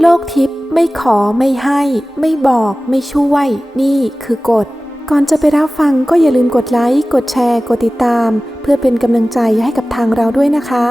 โลกทิพย์ไม่ขอไม่ให้ ไม่บอกไม่ช่วย นี่คือกฎ ก่อนจะไปรับฟังก็อย่าลืมกดไลค์กดแชร์ กดติดตาม เพื่อเป็นกำลังใจให้กับทางเราด้วยนะคะ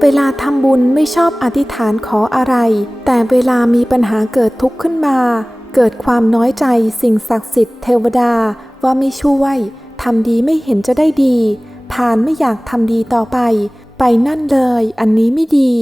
เวลาทำบุญไม่ชอบอธิษฐานขออะไร แต่เวลามีปัญหาเกิดทุกข์ขึ้นมา เกิดความน้อยใจสิ่งศักดิ์สิทธิ์เทวดาว่าไม่ช่วยทำดีไม่เห็นจะได้ดีผ่านไม่อยากทำดีต่อไป ไปนั่นเลย อันนี้ไม่ดี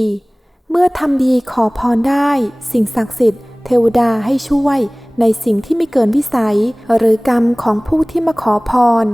เมื่อทำดีขอพรได้ สิ่งศักดิ์สิทธิ์เทวดาให้ช่วย ในสิ่งที่ไม่เกินวิสัย หรือกรรมของผู้ที่มาขอพร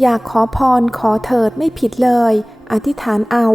อยากขอพรขอเถิดไม่ผิดเลย อธิษฐานเอา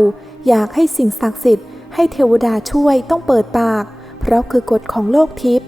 อยากให้สิ่งศักดิ์สิทธิ์ให้เทวดาช่วยต้องเปิดปาก เพราะคือกฎของโลกทิพย์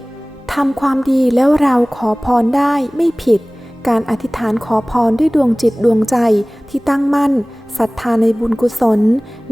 ทำความดีแล้วเราขอพรได้ไม่ผิด การอธิษฐานขอพรด้วยดวงจิตดวงใจที่ตั้งมั่นศรัทธาในบุญกุศล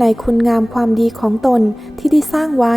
ในคุณงามความดีของตนที่ได้สร้างไว้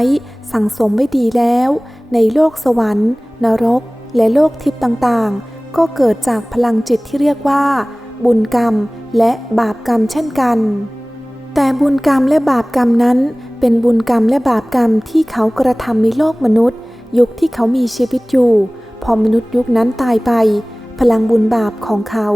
สั่งสมไว้ดีแล้ว ในโลกสวรรค์ นรก และโลกทิพย์ต่างๆ ก็เกิดจากพลังจิตที่เรียกว่า บุญกรรมและบาปกรรมเช่นกัน แต่บุญกรรมและบาปกรรมนั้น เป็นบุญกรรมและบาปกรรมที่เขากระทำในโลกมนุษย์ ยุคที่เขามีชีวิตอยู่ พอมนุษย์ยุคนั้นตายไป พลังบุญบาปของเขา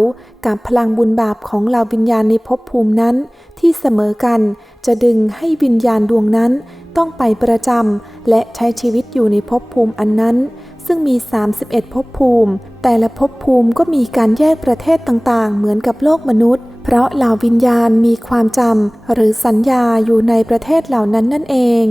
กับพลังบุญบาปของเหล่าวิญญาณในภพภูมินั้น ที่เสมอกัน จะดึงให้วิญญาณดวงนั้นต้องไปประจำและใช้ชีวิตอยู่ในภพภูมิอันนั้น ซึ่งมี 31ภพภูมิ แต่ละภพภูมิก็มีการแยกประเทศต่างๆ เหมือนกับโลกมนุษย์ เพราะเหล่าวิญญาณมีความจำหรือสัญญาอยู่ในประเทศเหล่านั้นนั่นเอง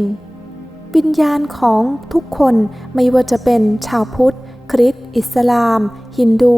วิญญาณของทุกคนไม่ว่าจะเป็นชาวพุทธ คริสต์อิสลาม ฮินดู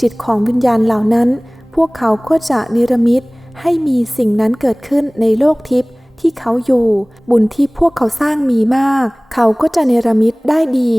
จิตของวิญญาณเหล่านั้น พวกเขาก็จะนิรมิตให้มีสิ่งนั้นเกิดขึ้นในโลกทิพย์ที่เขาอยู่ บุญที่พวกเขาสร้างมีมาก เขาก็จะเนรมิตได้ดี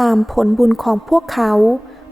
ตามผลบุญของพวกเขา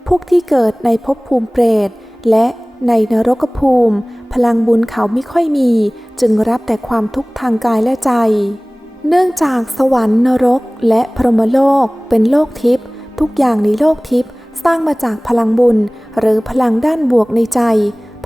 พวกที่เกิดในภพภูมิเปรต และในนรกภูมิ พลังบุญเขาไม่ค่อยมี จึงรับแต่ความทุกข์ทางกายและใจ เนื่องจากสวรรค์นรกและพรหมโลกเป็นโลกทิพย์ ทุกอย่างในโลกทิพย์สร้างมาจากพลังบุญ หรือพลังด้านบวกในใจ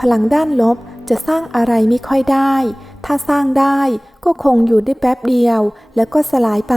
พลังด้านลบจะสร้างอะไรไม่ค่อยได้ ถ้าสร้างได้ก็คงอยู่ได้แป๊บเดียว แล้วก็สลายไป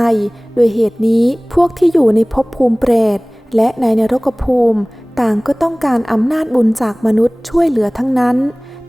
โดยเหตุนี้พวกที่อยู่ในภพภูมิเปรต และในนรกภูมิ ต่างก็ต้องการอำนาจบุญจากมนุษย์ช่วยเหลือทั้งนั้น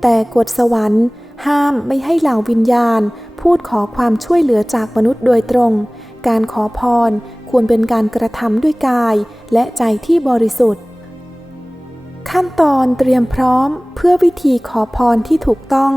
แต่กฎสวรรค์ ห้ามไม่ให้เหล่าวิญญาณ พูดขอความช่วยเหลือจากมนุษย์โดยตรง การขอพรควรเป็นการกระทำด้วยกายและใจที่บริสุทธิ์ ขั้นตอนเตรียมพร้อมเพื่อวิธีขอพรที่ถูกต้อง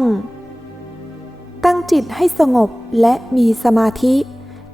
ตั้งจิตให้สงบและมีสมาธิ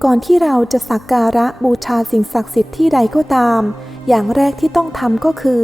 ก่อนที่เราจะสักการะบูชาสิ่งศักดิ์สิทธิ์ที่ใดก็ตาม อย่างแรกที่ต้องทำก็คือ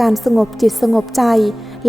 การสงบจิตสงบใจ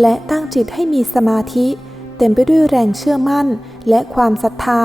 และตั้งจิตให้มีสมาธิ เต็มไปด้วยแรงเชื่อมั่น และความศรัทธา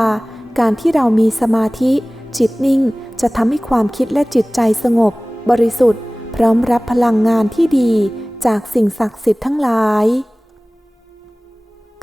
การที่เรามีสมาธิ จิตนิ่งจะทำให้ความคิดและจิตใจสงบ บริสุทธิ์ พร้อมรับพลังงานที่ดีจากสิ่งศักดิ์สิทธิ์ทั้งหลาย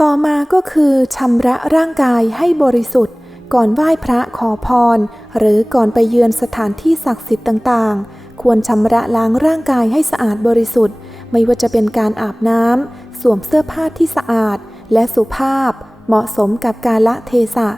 ต่อมาก็คือชำระร่างกายให้บริสุทธิ์ ก่อนไหว้พระขอพร หรือก่อนไปเยือนสถานที่ศักดิ์สิทธิ์ต่างๆ ควรชำระล้างร่างกายให้สะอาดบริสุทธิ์ ไม่ว่าจะเป็นการอาบน้ำสวมเสื้อผ้าที่สะอาดและสุภาพ เหมาะสมกับกาละเทศะ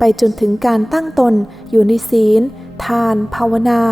ไปจนถึงการตั้งตนอยู่ในศีล ทาน ภาวนา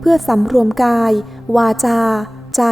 เพื่อสำรวมกาย วาจา ใจ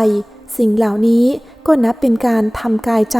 สิ่งเหล่านี้ก็นับเป็นการทำกายใจ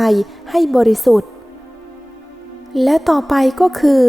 ให้บริสุทธิ์ และต่อไปก็คือ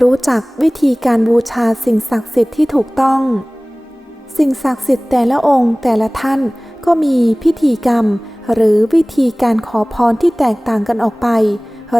รู้จักวิธีการบูชาสิ่งศักดิ์สิทธิ์ที่ถูกต้อง สิ่งศักดิ์สิทธิ์แต่ละองค์แต่ละท่านก็มีพิธีกรรม หรือวิธีการขอพรที่แตกต่างกันออกไป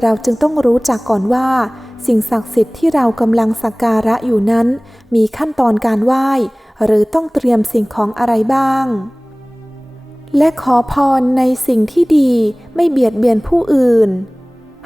เราจึงต้องรู้จักก่อนว่า สิ่งศักดิ์สิทธิ์ที่เรากำลังสักการะอยู่นั้น มีขั้นตอนการไหว้ หรือต้องเตรียมสิ่งของอะไรบ้าง และขอพรในสิ่งที่ดีไม่เบียดเบียนผู้อื่น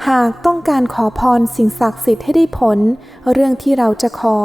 หากต้องการขอพรสิ่งศักดิ์สิทธิ์ให้ได้ผล เรื่องที่เราจะขอ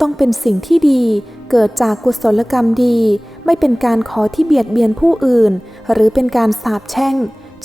ต้องเป็นสิ่งที่ดี เกิดจากกุศลกรรมดี ไม่เป็นการขอที่เบียดเบียนผู้อื่น หรือเป็นการสาปแช่ง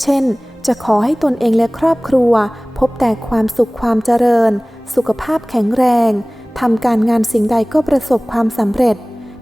เช่น จะขอให้ตนเองและครอบครัว พบแต่ความสุขความเจริญ สุขภาพแข็งแรงทำการงานสิ่งใดก็ประสบความสำเร็จ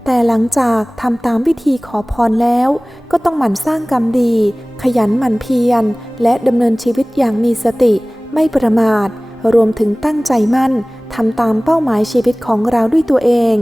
แต่หลังจากทำตามวิธีขอพรแล้ว ก็ต้องหมั่นสร้างกรรมดี ขยันหมั่นเพียร และดำเนินชีวิตอย่างมีสติ ไม่ประมาท รวมถึงตั้งใจมั่นทำตามเป้าหมายชีวิตของเราด้วยตัวเอง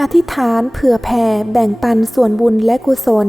อธิษฐานเผื่อแผ่แบ่งปันส่วนบุญและกุศล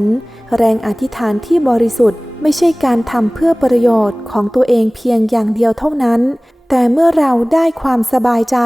แรงอธิษฐานที่บริสุทธิ์ไม่ใช่การทำเพื่อประโยชน์ของตัวเองเพียงอย่างเดียวเท่านั้น แต่เมื่อเราได้ความสบายใจ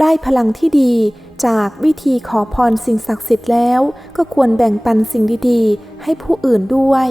ได้พลังที่ดี จากวิธีขอพรสิ่งศักดิ์สิทธิ์แล้ว ก็ควรแบ่งปันสิ่งดีๆ ให้ผู้อื่นด้วย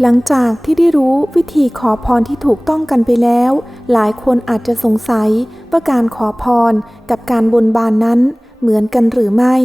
หลังจากที่ได้รู้วิธีขอพรที่ถูกต้องกันไปแล้ว หลายคนอาจจะสงสัยว่าการขอพรกับการบนบานนั้น เหมือนกันหรือไม่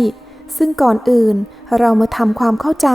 ซึ่งก่อนอื่นเรามาทำความเข้าใจ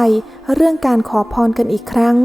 เรื่องการขอพรกันอีกครั้ง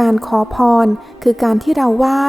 การขอพรคือการที่เราไหว้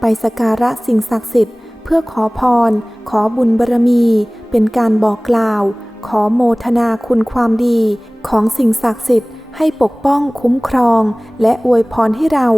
ไปสักการะสิ่งศักดิ์สิทธิ์ เพื่อขอพร ขอบุญบารมี เป็นการบอกกล่าว ขอโมทนาคุณความดีของสิ่งศักดิ์สิทธิ์ให้ปกป้องคุ้มครอง และอวยพรให้เรา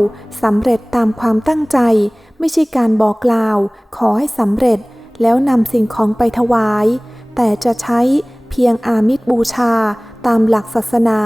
สำเร็จตามความตั้งใจ ไม่ใช่การบอกกล่าว ขอให้สำเร็จ แล้วนำสิ่งของไปถวาย แต่จะใช้เพียงอามิตบูชาตามหลักศาสนา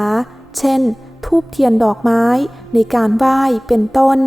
เช่น ทูบเทียนดอกไม้ในการไหว้เป็นต้น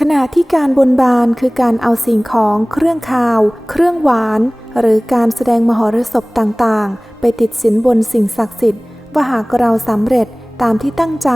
ขณะที่การบนบานคือการเอาสิ่งของเครื่องคาว เครื่องหวาน หรือการแสดงมหรสพต่างๆ ไปติดสินบนสิ่งศักดิ์สิทธิ์ว่าหากเราสำเร็จตามที่ตั้งใจ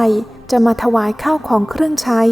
จะมาถวายข้าวของเครื่องใช้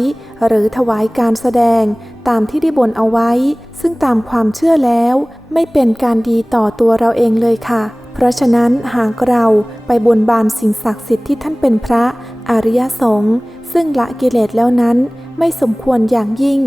หรือถวายการแสดงตามที่ได้บนเอาไว้ ซึ่งตามความเชื่อแล้ว ไม่เป็นการดีต่อตัวเราเองเลยค่ะ เพราะฉะนั้นหากเราไปบนบานสิ่งศักดิ์สิทธิ์ที่ท่านเป็นพระอริยสงฆ์ซึ่งละกิเลสแล้วนั้นไม่สมควรอย่างยิ่ง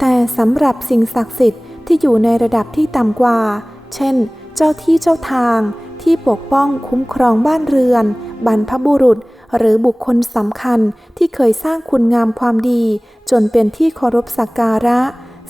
แต่สำหรับสิ่งศักดิ์สิทธิ์ที่อยู่ในระดับที่ต่ำกว่า เช่น เจ้าที่เจ้าทางที่ปกป้องคุ้มครองบ้านเรือน บรรพบุรุษ หรือบุคคลสำคัญที่เคยสร้างคุณงามความดี จนเป็นที่เคารพสักการะ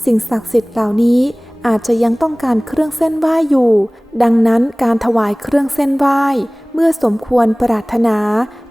สิ่งศักดิ์สิทธิ์เหล่านี้อาจจะยังต้องการเครื่องเส้นไหว้อยู่ ดังนั้นการถวายเครื่องเส้นไหว้ เมื่อสมควรปรารถนา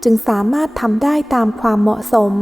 จึงสามารถทำได้ตามความเหมาะสม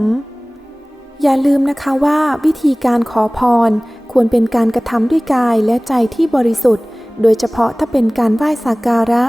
อย่าลืมนะคะว่าวิธีการขอพร ควรเป็นการกระทำด้วยกายและใจที่บริสุทธิ์ โดยเฉพาะถ้าเป็นการไหว้สักการะ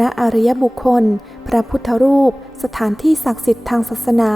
ระอริยบุคคล พระพุทธรูป สถานที่ศักดิ์สิทธิ์ทางศาสนา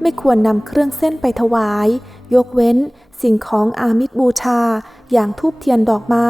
ไม่ควรนำเครื่องเส้นไปถวาย ยกเว้น สิ่งของอามิตบูชา อย่างทูบเทียนดอกไม้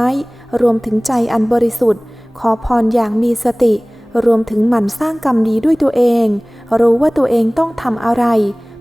รวมถึงใจอันบริสุทธิ์ ขอพรอย่างมีสติ รวมถึงหมั่นสร้างกรรมดีด้วยตัวเอง รู้ว่าตัวเองต้องทำอะไร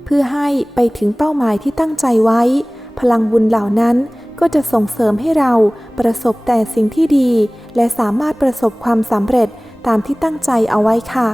เพื่อให้ไปถึงเป้าหมายที่ตั้งใจไว้ พลังบุญเหล่านั้นก็จะส่งเสริมให้เราประสบแต่สิ่งที่ดี และสามารถประสบความสำเร็จ ตามที่ตั้งใจเอาไว้ค่ะ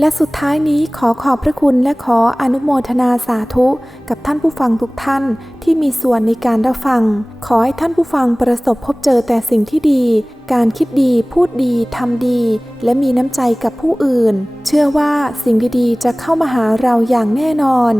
และสุดท้ายนี้ขอขอบพระคุณและขออนุโมทนาสาธุ กับท่านผู้ฟังทุกท่านที่มีส่วนในการรับฟัง ขอให้ท่านผู้ฟังประสบพบเจอแต่สิ่งที่ดี การคิดดีพูดดีทำดี และมีน้ำใจกับผู้อื่น เชื่อว่าสิ่งดีๆ จะเข้ามาหาเราอย่างแน่นอน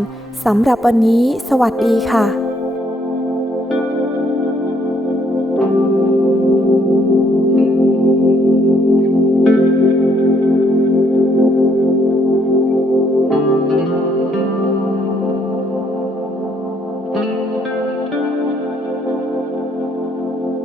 สำหรับวันนี้ สวัสดีค่ะ